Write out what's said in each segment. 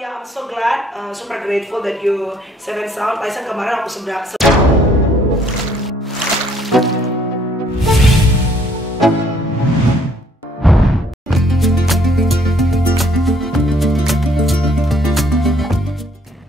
yeah, I'm so glad, uh, super grateful that you Seven Sound. Tyson kemarin aku sedang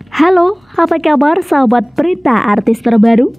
Halo, apa kabar sahabat berita artis terbaru?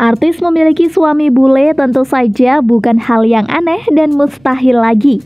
Artis memiliki suami bule tentu saja bukan hal yang aneh dan mustahil lagi.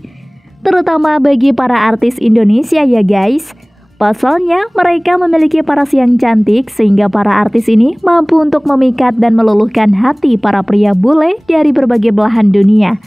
Terutama bagi para artis Indonesia ya guys. Pasalnya, mereka memiliki paras yang cantik sehingga para artis ini mampu untuk memikat dan meluluhkan hati para pria bule dari berbagai belahan dunia.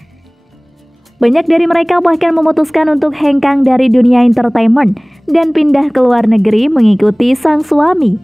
Banyak dari mereka bahkan memutuskan untuk hengkang dari dunia entertainment dan pindah ke luar negeri mengikuti sang suami.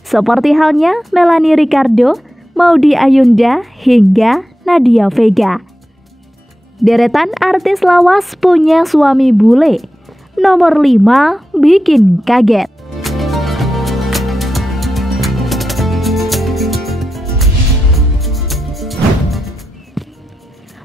Seperti halnya Melanie Ricardo, Maudi Ayunda, hingga Nadia Vega. Deretan artis lawas punya suami bule. Nomor 5 bikin kaget.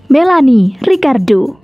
Melanie Ricardo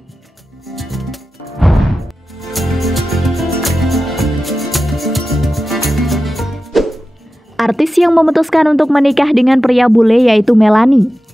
Artis yang memutuskan untuk menikah dengan pria bule yaitu Melanie.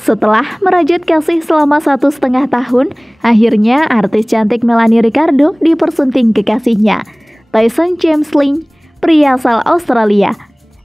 Setelah merajut kasih selama satu setengah tahun, akhirnya artis cantik Melanie Ricardo dipersunting kekasihnya, Tyson James Lin, pria asal Australia.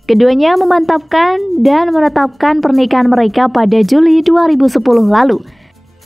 Keduanya memantapkan dan menetapkan pernikahan mereka pada Juli 2010 lalu.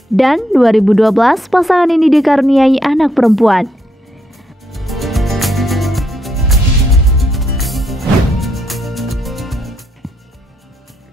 Dan 2012 pasangan ini dikaruniai anak perempuan.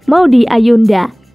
Maudi Ayunda.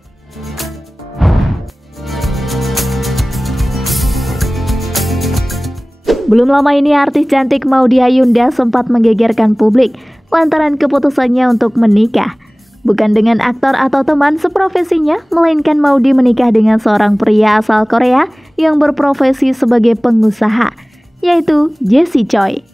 Belum lama ini artis cantik Maudi Ayunda sempat menggegerkan publik lantaran keputusannya untuk menikah. Bukan dengan aktor atau teman seprofesinya, melainkan Maudi menikah dengan seorang pria asal Korea yang berprofesi sebagai pengusaha, yaitu Jesse Choi.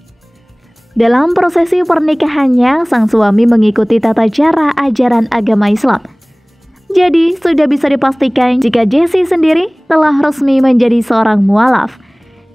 Dalam prosesi pernikahannya, sang suami mengikuti tata cara ajaran agama Islam. Jadi, sudah bisa dipastikan jika Jesse sendiri telah resmi menjadi seorang mualaf.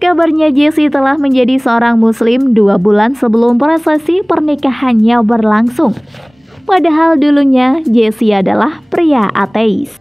Kabarnya Jesse telah menjadi seorang muslim dua bulan sebelum prosesi pernikahannya berlangsung. Padahal dulunya Jesse adalah pria ateis.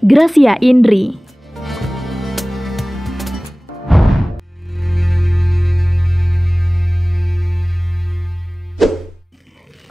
Gracia Indri.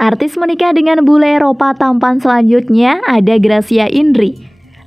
Artis menikah dengan bule Eropa tampan selanjutnya ada Gracia Indri.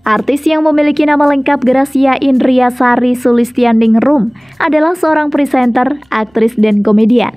Artis yang memiliki nama lengkap Gracia Indriasari Sulistianing Rum adalah seorang presenter, aktris, dan komedian.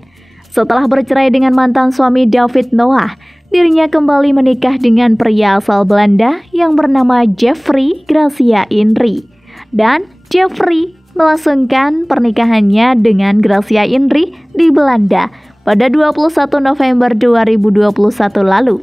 Setelah bercerai dengan mantan suami David Noah, dirinya kembali menikah dengan pria asal Belanda yang bernama Jeffrey Gracia Indri. Dan Jeffrey melangsungkan pernikahannya dengan Gracia Indri di Belanda pada 21 November 2021 lalu.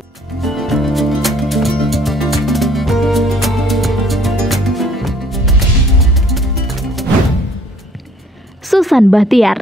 Susan Bahtiar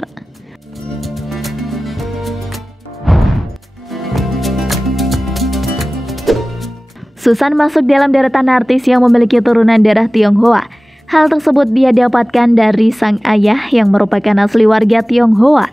Susan masuk dalam deretan artis yang memiliki turunan darah Tionghoa. Hal tersebut dia dapatkan dari sang ayah yang merupakan asli warga Tionghoa,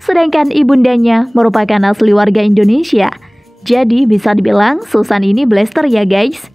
sedangkan ibundanya merupakan asli warga Indonesia. Jadi bisa dibilang Susan ini blaster ya guys.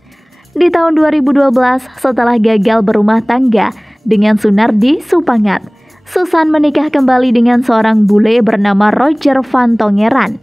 Di tahun 2012 setelah gagal berumah tangga dengan Sunardi Supangat, Susan menikah kembali dengan seorang bule bernama Roger Van Tongeran.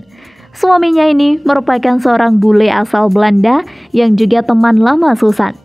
Suaminya ini merupakan seorang bule asal Belanda yang juga teman lama Susan.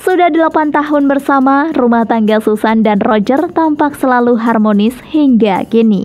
Sudah 8 tahun bersama, rumah tangga Susan dan Roger tampak selalu harmonis hingga kini.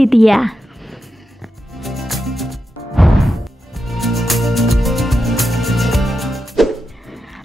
Aditya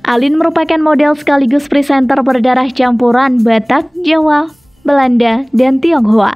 Alin merupakan model sekaligus presenter berdarah campuran Batak, Jawa, Belanda, dan Tionghoa.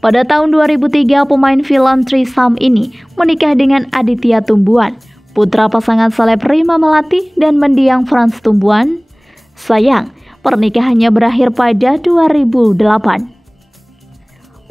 Pada tahun 2003, pemain film Trisam ini menikah dengan Aditya Tumbuan, putra pasangan seleb Rima Melati dan mendiang Franz Tumbuan. Sayang, pernikahannya berakhir pada 2008.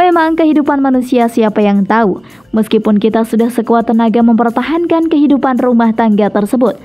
Memang kehidupan manusia siapa yang tahu, meskipun kita sudah sekuat tenaga mempertahankan kehidupan rumah tangga tersebut.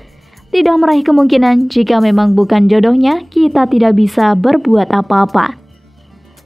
Tidak meraih kemungkinan jika memang bukan jodohnya, kita tidak bisa berbuat apa-apa.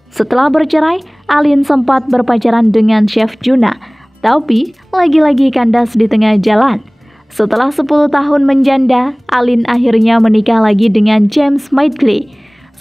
Setelah bercerai, Alin sempat berpacaran dengan Chef Juna, tapi lagi-lagi kandas di tengah jalan. Setelah 10 tahun menjanda, Alin akhirnya menikah lagi dengan James Maidley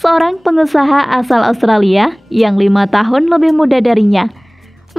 seorang pengusaha asal Australia yang lima tahun lebih muda darinya.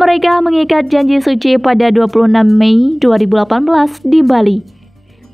Mereka mengikat janji suci pada 26 Mei 2018 di Bali.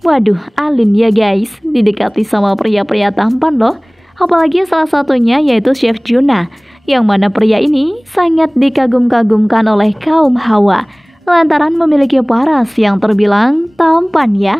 Waduh, Alin ya guys, didekati sama pria-pria tampan loh. Apalagi salah satunya yaitu Chef Juna, yang mana pria ini sangat dikagum-kagumkan oleh kaum Hawa lantaran memiliki paras yang terbilang tampan ya.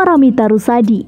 Paramita Rusadi.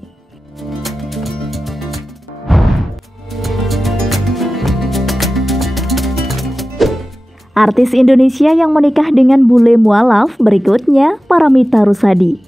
Artis Indonesia yang menikah dengan bule mualaf berikutnya Paramita Rusadi.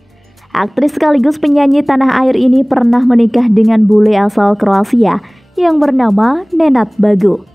Aktris sekaligus penyanyi tanah air ini pernah menikah dengan bule asal Kroasia yang bernama Nenat Bagu.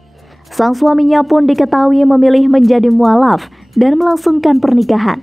Sang suaminya pun diketahui memilih menjadi mualaf dan melangsungkan pernikahan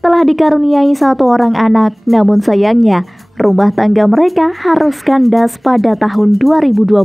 telah dikaruniai satu orang anak, namun sayangnya rumah tangga mereka harus kandas pada tahun 2012.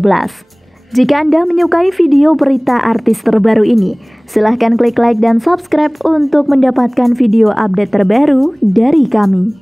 Jika Anda menyukai video berita artis terbaru ini, silahkan klik like dan subscribe untuk mendapatkan video update terbaru dari kami.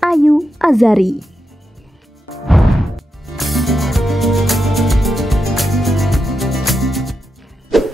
Ayu Azari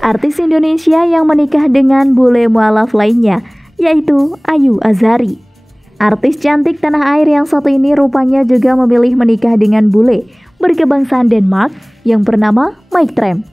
artis Indonesia yang menikah dengan bule mualaf lainnya, yaitu Ayu Azari. Artis cantik tanah air yang satu ini rupanya juga memilih menikah dengan bule berkebangsaan Denmark yang bernama Mike Tram.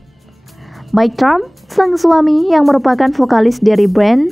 Mike Tram, sang suami yang merupakan vokalis dari band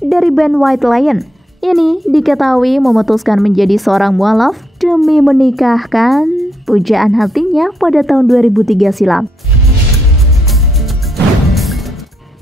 dari band White Lion, ini diketahui memutuskan menjadi seorang mualaf demi menikahkan pujaan hatinya pada tahun 2003 silam.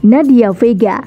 Nadia Vega.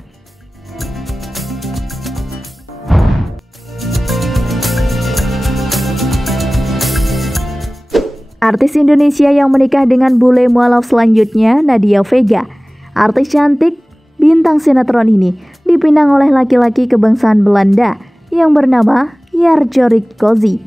Artis Indonesia yang menikah dengan bule mualaf selanjutnya Nadia Vega. Artis cantik bintang sinetron ini dipinang oleh laki-laki kebangsaan Belanda yang bernama Jarjorik Kozi.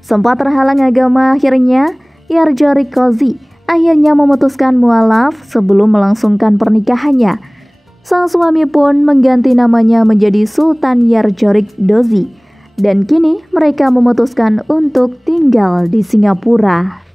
Sempat terhalang agama akhirnya, Jarjorik Kozi akhirnya memutuskan mualaf sebelum melangsungkan pernikahannya. Sang suami pun mengganti namanya menjadi Sultan Yarjorik Dozi dan kini mereka memutuskan untuk tinggal di Singapura.